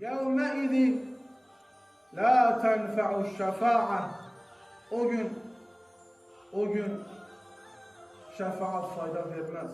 يَوْمَئِذٍ لَا تَنْفَعُ الشَّفَاعَةِ O gün, o gün şefaat fayda vermez.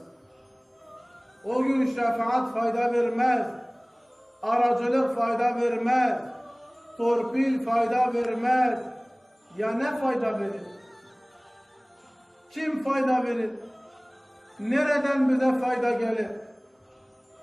O gün şefaat fayda vermez. Aracılık fayda vermez. Torpil fayda vermez. Ya ne fayda verir? Kim fayda verir? Nereden bize fayda gelir?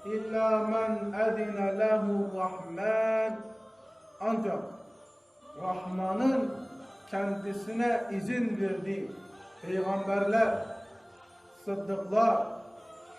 İlla men edine lehu rahman. Ancak Rahman'ın kendisine izin verdiği peygamberler, sıddıklar,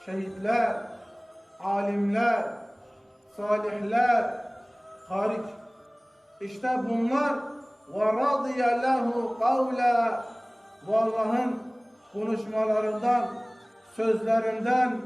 şehitler, alimler, salihler hariç. İşte bunlar lehu kavla bu Allah'ın konuşmalarından, sözlerinden,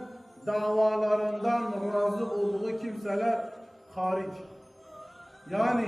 davalarından razı olduğu kimseler hariç. Yani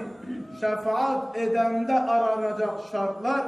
şefaat edende aranacak şartlar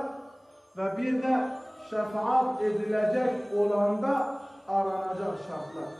ve bir de şefaat edilecek olanda aranacak şartlar.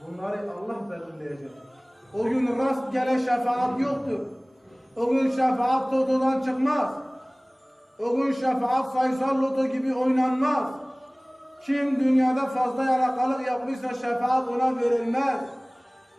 Bunları Allah belirleyecek. O gün rastgele şefaat yoktur. O gün şefaat totodan çıkmaz. O gün şefaat sayısal loto gibi oynanmaz. Kim dünyada fazla yalakalık yapmışsa şefaat ona verilmez.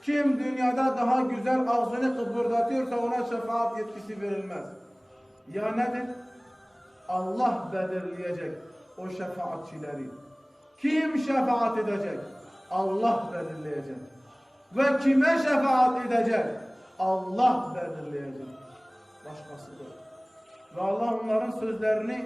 Kim dünyada daha güzel ağzını kıpırdatıyorsa ona şefaat yetkisi verilmez. Ya nedir? Allah belirleyecek o şefaatçileri. Kim şefaat edecek? Allah belirleyecek. Ve kime şefaat edecek? Allah belirleyecek. Başkasıdır. Ve Allah onların sözlerini,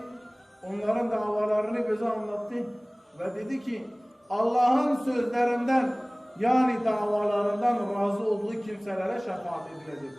onların davalarını bize anlattı. Ve dedi ki Allah'ın sözlerinden yani davalarından razı olduğu kimselere şefaat edilecek.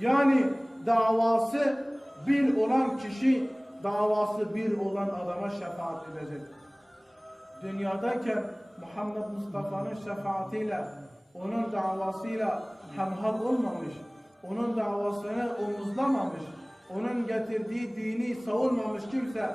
Yani davası bir olan kişi davası bir olan adama şefaat edecek. Dünyadayken Muhammed Mustafa'nın şefaatiyle onun davasıyla hemhal olmamış, onun davasını omuzlamamış, onun getirdiği dini savunmamış kimse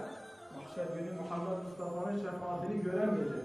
günü Muhammed Mustafa'nın şefaatini göremeyecek.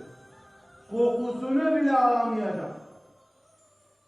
Kokusunu bile alamayacak.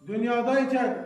Dünyadayken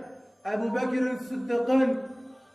Ebu Bekir'in Sıddık'ın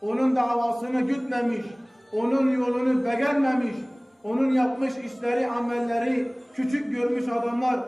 onun davasını gütmemiş, onun yolunu beğenmemiş, onun yapmış işleri, amelleri küçük görmüş adamlar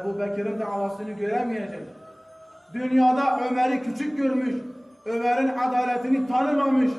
Ebu Bekir'in davasını göremeyecek. Dünyada Ömer'i küçük görmüş, Ömer'in adaletini tanımamış,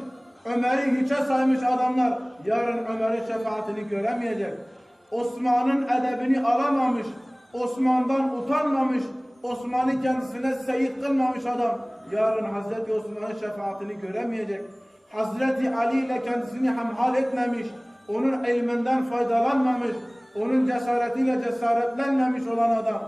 Ömer'i hiçe saymış adamlar yarın Ömer'in şefaatini göremeyecek. Osman'ın edebini alamamış, Osman'dan utanmamış, Osman'ı kendisine seyit kılmamış adam yarın Hazreti Osman'ın şefaatini göremeyecek. Hazreti Ali ile kendisini hemhal etmemiş, onun ilminden faydalanmamış, onun cesaretiyle cesaretlenmemiş olan adam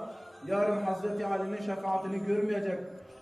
yarın Hazreti Ali'nin şefaatini görmeyecek.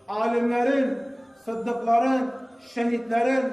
Alimlerin, sıddıkların, şehitlerin,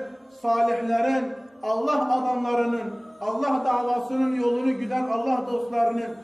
salihlerin, Allah adamlarının, Allah davasının yolunu güden Allah dostlarının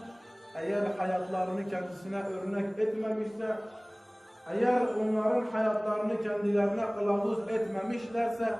eğer hayatlarını kendisine örnek etmemişse, eğer onların hayatlarını kendilerine kılavuz etmemişlerse,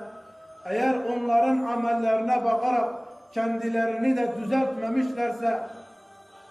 eğer onların amellerine bakarak kendilerini de düzeltmemişlerse,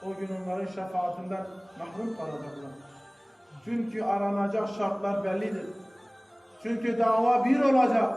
o gün onların şefaatinden mahrum kalacaklar. Çünkü aranacak şartlar bellidir. Çünkü dava bir olacak,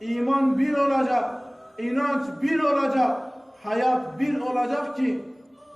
iman bir olacak, inanç bir olacak, hayat bir olacak ki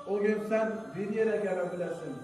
o gün sen bir yere gelebilesin.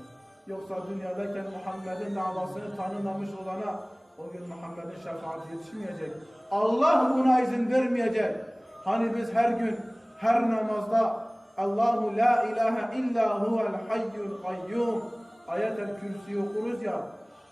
Yoksa dünyadayken Muhammed'in davasını tanımamış olana o gün Muhammed'in şefaati yetişmeyecek. Allah buna izin vermeyecek. Hani biz her gün, her namazda Allahu la ilahe illa huvel hayyul kayyum ayet-el kürsü okuruz ya.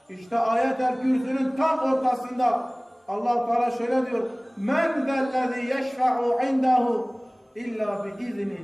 İşte ayet-el kürsünün tam ortasında Allah Teala şöyle diyor. Men zellezî yeşfe'u indahu illa bi izni.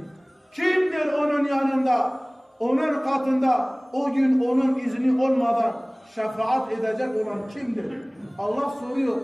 Kimdir onun yanında? Onun katında o gün onun izni olmadan şefaat edecek olan kimdir? Allah soruyor.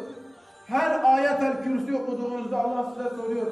Her ayet-el kürsü okuduğunuzda Allah size soruyor.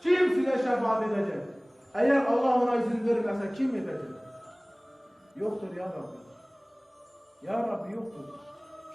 Kim size şefaat edecek? Eğer Allah ona izin vermezse kim edecek? Yoktur ya Rabbi. Ya Rabbi yoktur.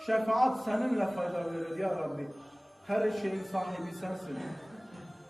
Şefaat seninle fayda verir ya Rabbi. Her şeyin sahibi sensin.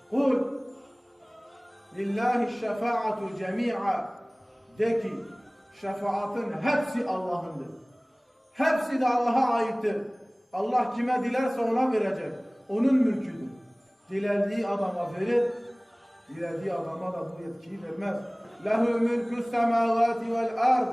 Kul Lillahi şefaatu cemi'a de ki şefaatın hepsi Allah'ındır. Hepsi de Allah'a aittir. Allah kime dilerse ona verecek. Onun mülküdür. Dilediği adama verir, dilediği adama da bu yetkiyi vermez. Lehu mülkü semavati vel ard.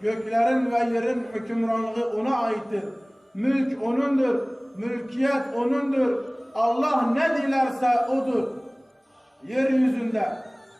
Göklerin ve yerin hükümranlığı ona aittir. Mülk onundur. Mülkiyet onundur. Allah ne dilerse odur. Yeryüzünde,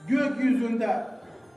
gökyüzünde,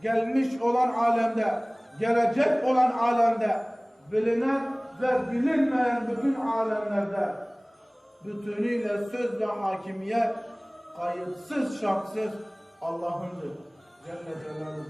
gelmiş olan alemde, gelecek olan alemde, bilinen ve bilinmeyen bütün alemlerde bütünüyle söz ve hakimiyet kayıtsız şartsız Allah'ındır. Celle Celaluhu.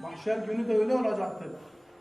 Mahşer günü de öyle olacaktır.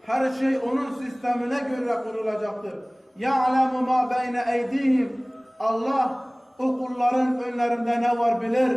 Her şey onun sistemine göre kurulacaktır. Ya'lemu ma beyne eydihim. Allah o kulların önlerinde ne var bilir.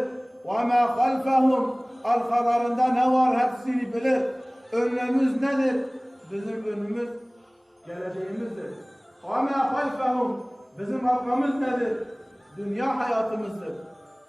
Ve ma halfahum. Arkalarında ne var hepsini bilir. Önümüz nedir? Bizim önümüz geleceğimizdir. Ma halfahum. Bizim arkamız nedir? Dünya hayatımızdır.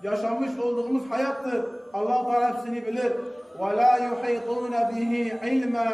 Yaşamış olduğumuz hayattır. Allah Teala hepsini bilir. La yuhituna bihi ilma.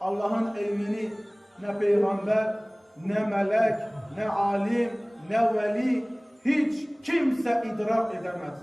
Allah'ın ilmini ne peygamber, ne melek, ne alim, ne veli hiç kimse idrak edemez.